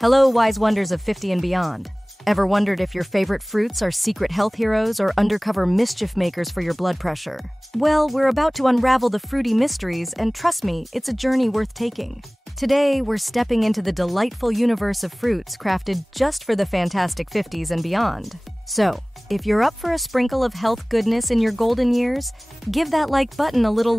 Hello, wise wonders of 50 and beyond. Ever wondered if your favorite fruits are secret health heroes or undercover mischief makers for your blood pressure? Well, we're about to unravel the fruity mysteries, and trust me, it's a journey worth taking. Today, we're stepping into the delightful universe of fruits crafted just for the fantastic 50s and beyond. So, if you're up for a sprinkle of health goodness in your golden years, give that like button a little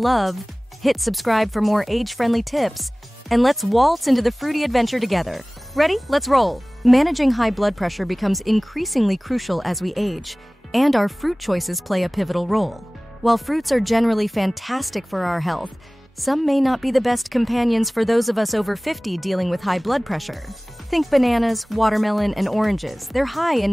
love, hit subscribe for more age friendly tips, and let's waltz into the fruity adventure together. Ready? Let's roll. Managing high blood pressure becomes increasingly crucial as we age, and our fruit choices play a pivotal role. While fruits are generally fantastic for our health, some may not be the best companions for those of us over 50 dealing with high blood pressure. Think bananas, watermelon, and oranges. They're high in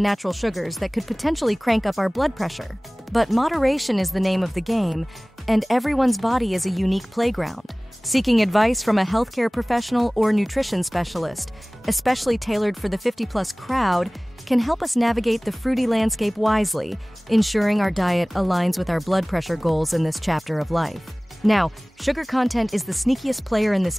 natural sugars that could potentially crank up our blood pressure. But moderation is the name of the game, and everyone's body is a unique playground. Seeking advice from a healthcare professional or nutrition specialist, especially tailored for the 50 plus crowd, can help us navigate the fruity landscape wisely, ensuring our diet aligns with our blood pressure goals in this chapter of life. Now, sugar content is the sneakiest player in this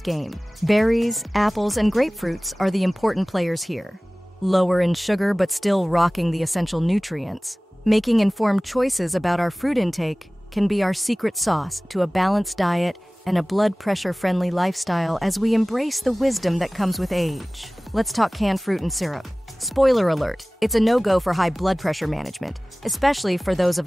game. Berries, apples, and grapefruits are the important players here. Lower in sugar but still rocking the essential nutrients. Making informed choices about our fruit intake can be our secret sauce to a balanced diet and a blood pressure friendly lifestyle as we embrace the wisdom that comes with age. Let's talk canned fruit and syrup. Spoiler alert, it's a no go for high blood pressure management, especially for those of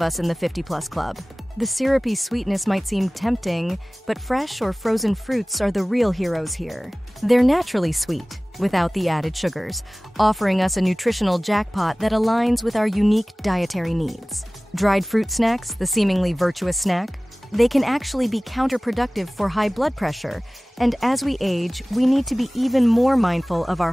us in the 50 plus club. The syrupy sweetness might seem tempting, but fresh or frozen fruits are the real heroes here. They're naturally sweet, without the added sugars, offering us a nutritional jackpot that aligns with our unique dietary needs. Dried fruit snacks, the seemingly virtuous snack, they can actually be counterproductive for high blood pressure, and as we age, we need to be even more mindful of our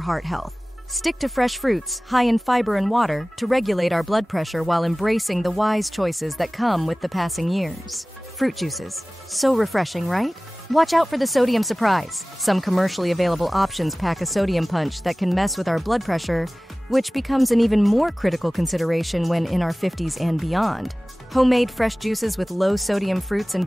heart health. Stick to fresh fruits, high in fiber and water, to regulate our blood pressure while embracing the wise choices that come with the passing years. Fruit juices. So refreshing, right? Watch out for the sodium surprise. Some commercially available options pack a sodium punch that can mess with our blood pressure, which becomes an even more critical consideration when in our 50s and beyond. Homemade fresh juices with low sodium fruits and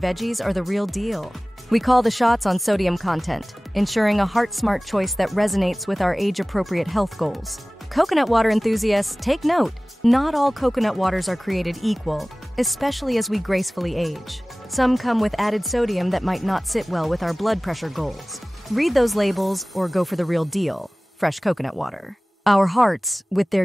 veggies are the real deal. We call the shots on sodium content, ensuring a heart smart choice that resonates with our age appropriate health goals. Coconut water enthusiasts, take note not all coconut waters are created equal, especially as we gracefully age. Some come with added sodium that might not sit well with our blood pressure goals. Read those labels or go for the real deal fresh coconut water. Our hearts, with their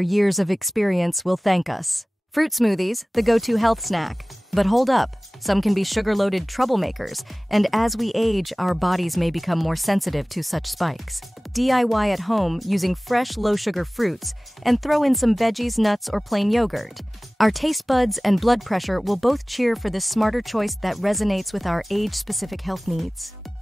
years of experience, will thank us. Fruit smoothies, the go to health snack. But hold up, some can be sugar loaded troublemakers, and as we age, our bodies may become more sensitive to such spikes. DIY at home using fresh, low sugar fruits, and throw in some veggies, nuts, or plain yogurt. Our taste buds and blood pressure will both cheer for this smarter choice that resonates with our age specific health needs.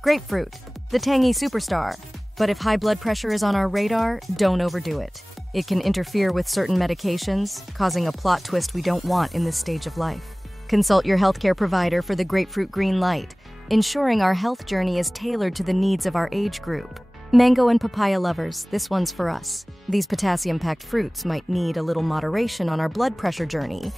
Grapefruit, the tangy superstar. But if high blood pressure is on our radar, don't overdo it. It can interfere with certain medications, causing a plot twist we don't want in this stage of life. Consult your healthcare provider for the grapefruit green light, ensuring our health journey is tailored to the needs of our age group. Mango and papaya lovers, this one's for us. These potassium packed fruits might need a little moderation on our blood pressure journey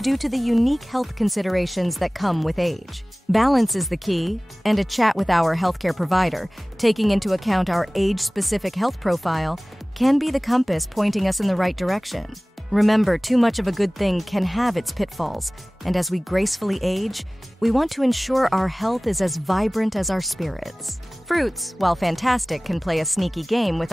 due to the unique health considerations that come with age. Balance is the key, and a chat with our healthcare provider, taking into account our age specific health profile, can be the compass pointing us in the right direction. Remember, too much of a good thing can have its pitfalls, and as we gracefully age, we want to ensure our health is as vibrant as our spirits. Fruits, while fantastic, can play a sneaky game with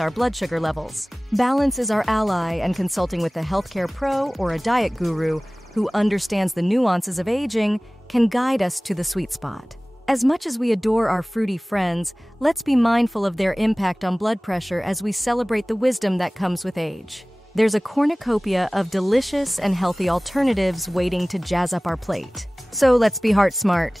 our blood sugar levels. Balance is our ally, and consulting with a healthcare pro or a diet guru who understands the nuances of aging can guide us to the sweet spot. As much as we adore our fruity friends, let's be mindful of their impact on blood pressure as we celebrate the wisdom that comes with age. There's a cornucopia of delicious and healthy alternatives waiting to jazz up our plate. So let's be heart smart,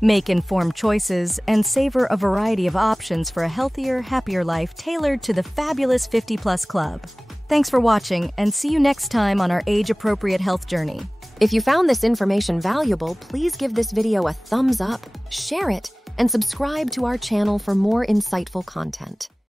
make informed choices, and savor a variety of options for a healthier, happier life tailored to the fabulous 50 Plus Club. Thanks for watching, and see you next time on our age appropriate health journey. If you found this information valuable, please give this video a thumbs up, share it, and subscribe to our channel for more insightful content.